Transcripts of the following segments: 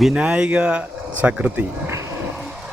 വിനായക ചക്രത്തി.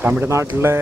തമിഴ്നാട്ടിലെ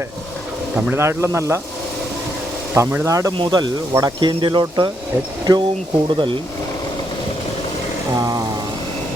തമിഴ്നാട്ടിലെന്നല്ല തമിഴ്നാട് മുതൽ വടക്കേ ഇന്ത്യയിലോട്ട് ഏറ്റവും കൂടുതൽ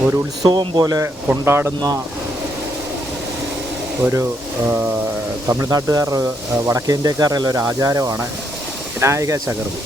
ഒരു ഉത്സവം പോലെ കൊണ്ടാടുന്ന ഒരു തമിഴ്നാട്ടുകാർ വടക്കേ ഇന്ത്യക്കാരുടെ ഒരു ആചാരമാണ് വിനായക ചതുർത്ഥി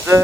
ഇത്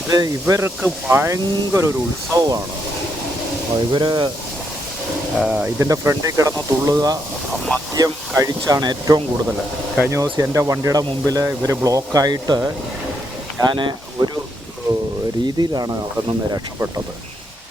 ഇത് ഇവർക്ക് ഭയങ്കര ഒരു ഉത്സവമാണ്. ഇവർ ഇതിന്റെ ഫ്രണ്ടിൽ കിടന്ന് തുള്ളുക മദ്യം കഴിച്ചാണ് ഏറ്റവും കൂടുതൽ. കഴിഞ്ഞ ദിവസം എന്റെ വണ്ടിയുടെ മുമ്പിൽ ഇവർ ബ്ലോക്കായിട്ട് ഞാൻ ഒരു രീതിയിലാണ് അവിടെ നിന്ന് രക്ഷപ്പെട്ടത്.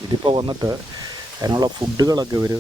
ഇതിപ്പോൾ വന്നിട്ട് അതിനുള്ള ഫുഡുകളൊക്കെ ഇവർ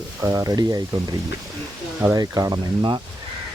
റെഡി ആയിക്കൊണ്ടിരിക്കും. അതായി കാണുന്നത്. ഇന്ന്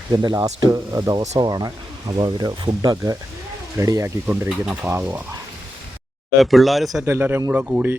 ഇതിന്റെ ലാസ്റ്റ് ദിവസമാണ്. അപ്പോൾ അവർ ഫുഡൊക്കെ റെഡിയാക്കിക്കൊണ്ടിരിക്കുന്ന ഭാഗമാണ്. പിള്ളേർ സെറ്റ് എല്ലാവരും കൂടെ കൂടി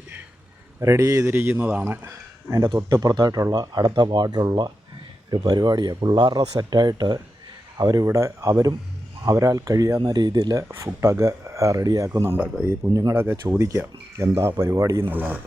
റെഡി ചെയ്തിരിക്കുന്നതാണ്. അതിന്റെ തൊട്ടിപ്പുറത്തായിട്ടുള്ള അടുത്ത വാർഡിലുള്ള ഒരു പരിപാടിയാണ് പിള്ളേരുടെ സെറ്റായിട്ട് അവരിവിടെ അവരും അവരാൽ കഴിയാവുന്ന രീതിയിൽ ഫുഡൊക്കെ റെഡിയാക്കുന്നുണ്ട്. ഈ കുഞ്ഞുങ്ങളൊക്കെ ചോദിക്കുക എന്താ പരിപാടി എന്നുള്ളത്.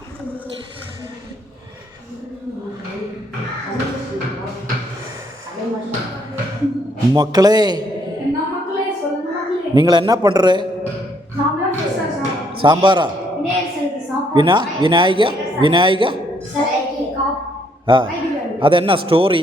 മക്കളെ നിങ്ങൾ എന്നാ പണ്ടത് സാമ്പാറാ? വിനാ വിനായിക വിനായിക? ആ അതെന്നാ സ്റ്റോറി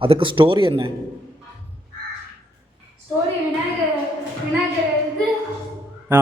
അതൊക്കെ സ്റ്റോറി തന്നെ ആ.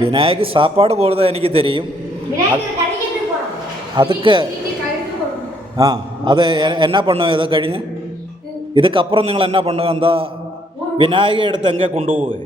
വിനായക് സാപ്പാട് പോലത് എനിക്ക് തരും അതൊക്കെ ആ അത് എന്നാ പണ്ണു ഇത് കഴിഞ്ഞ്? ഇതൊക്കപ്പുറം നിങ്ങൾ എന്നാ പണ്ണു എന്താ? വിനായക എടുത്ത് എങ്കെ കൊണ്ടുപോവേ?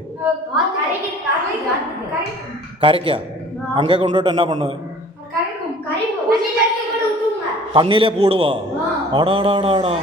കരയ്ക്ക? അങ്ങ കൊണ്ടുപോയിട്ട് എന്നാ പണ്ണു കണ്ണിലെ പൂടുവോ അടാടാടാടാ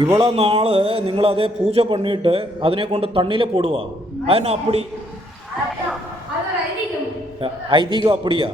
ഇവളെ നാള് നിങ്ങളതേ പൂജ പണിയിട്ട് അതിനെ കൊണ്ട് തണ്ണിലെ പൂടുവാ അതിനാ അപ്പടി ഐതിഹ്യം അപ്പടിയാ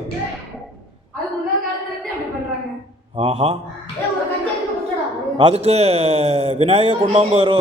ആഹാ அதுக்கு വിനായക கொண்டாகும்போ ഒരു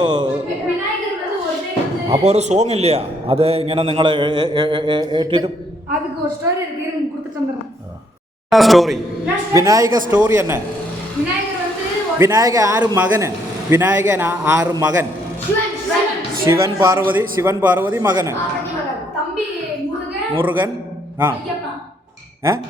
അപ്പോൾ ഒരു സോങ് ഇല്ല അത് ഇങ്ങനെ നിങ്ങൾ ഇട്ടിട്ട് സ്റ്റോറി വിനായക സ്റ്റോറി തന്നെ വിനായക ആറ് മകന്. വിനായകൻ ആറ് മകൻ. ശിവൻ പാർവതി ശിവൻ പാർവതി മകന്. മുരുകൻ ആ.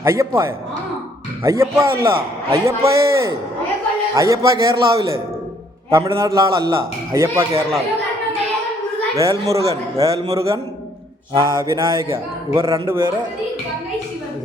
അയ്യപ്പ അയ്യപ്പ അല്ല. അയ്യപ്പേ അയ്യപ്പ കേരളാവിലെ. തമിഴ്നാട്ടിലെ ആളല്ല. അയ്യപ്പ കേരളാവ്. വേൽമുരുകൻ വേൽമുരുകൻ വിനായക. ഇവർ രണ്ടുപേര്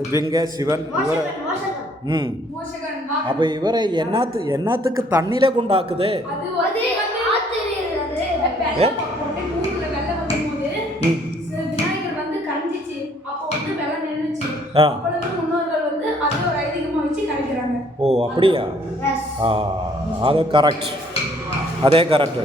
இவங்க சிவன் இவரை ம். அப்போ இவரை என்னத்து என்னத்துக்கு தண்ணியில் கொண்டாக்குது? ஓ அப்படியா? அது கரெக்ட் அதே கரெக்டு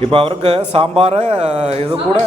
இப்போ அவருக்கு சாம்பார் இது கூட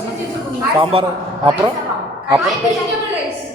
சாம்பார் அப்புறம் அப்புறம்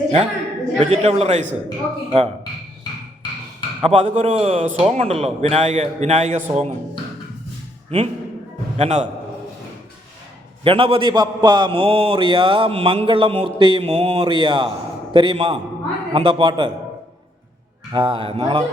ഏ? Vegetable rice. ആ. അപ്പോൾ അതൊക്കെ ഒരു സോങ് ഉണ്ടല്ലോ വിനായക വിനായക സോങ് എന്നതാ? ഗണപതി പപ്പ മോറിയ മംഗളമൂർത്തി മോറിയ. തെരിയുമാ അന്ത പാട്ട്? ആ നാളെ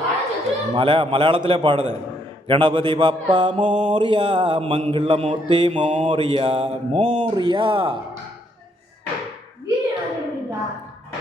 മല മലയാളത്തിലെ പാടുത്. ഗണപതി പപ്പ മോറിയ മംഗളമൂർത്തി മോറിയ മോറിയ.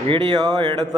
വീഡിയോ എടുത്ത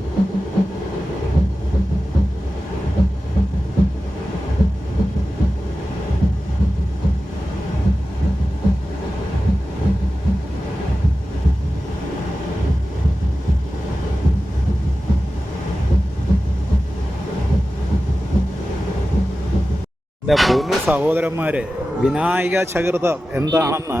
പൊന്നു സഹോദരന്മാരെ വിനായക ചകൃതം എന്താണെന്ന്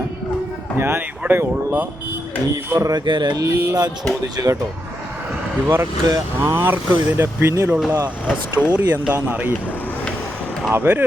ഞാൻ ഇവിടെ ഉള്ള ഇവരുടെ എല്ലാം ചോദിച്ചു കേട്ടോ. ഇവർക്ക് ആർക്കും ഇതിന്റെ പിന്നിലുള്ള സ്റ്റോറി എന്താണെന്ന് അറിയില്ല. അവർ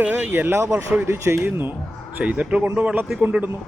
എല്ലാ വർഷവും ഇത് ചെയ്യുന്നു. ചെയ്തിട്ട് കൊണ്ട് വെള്ളത്തിൽ കൊണ്ടിടുന്നു.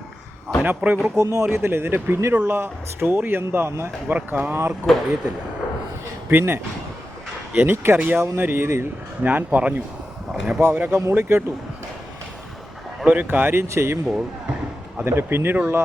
അതിനപ്പുറം ഇവർക്കൊന്നും അറിയത്തില്ല. ഇതിന്റെ പിന്നിലുള്ള സ്റ്റോറി എന്താണെന്ന് ഇവർക്ക് ആർക്കും അറിയത്തില്ല. പിന്നെ എനിക്കറിയാവുന്ന രീതിയിൽ ഞാൻ പറഞ്ഞു. പറഞ്ഞപ്പോൾ അവരൊക്കെ മൂളി കേട്ടു. നമ്മളൊരു കാര്യം ചെയ്യുമ്പോൾ അതിന്റെ പിന്നിലുള്ള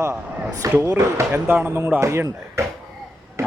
സ്റ്റോറി എന്താണെന്നും കൂടെ അറിയണ്ടേ?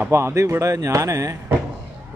അപ്പോൾ അതിവിടെ ഞാൻ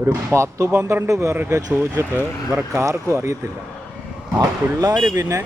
ഒരു പത്ത് പന്ത്രണ്ട് പേരൊക്കെ ചോദിച്ചിട്ട് ഇവർക്ക് ആർക്കും അറിയത്തില്ല. ആ പിള്ളേർ പിന്നെ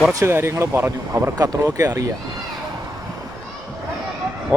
കുറച്ച് കാര്യങ്ങൾ പറഞ്ഞു. അവർക്ക് അത്രയൊക്കെ അറിയാം.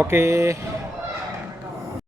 ഓക്കേ.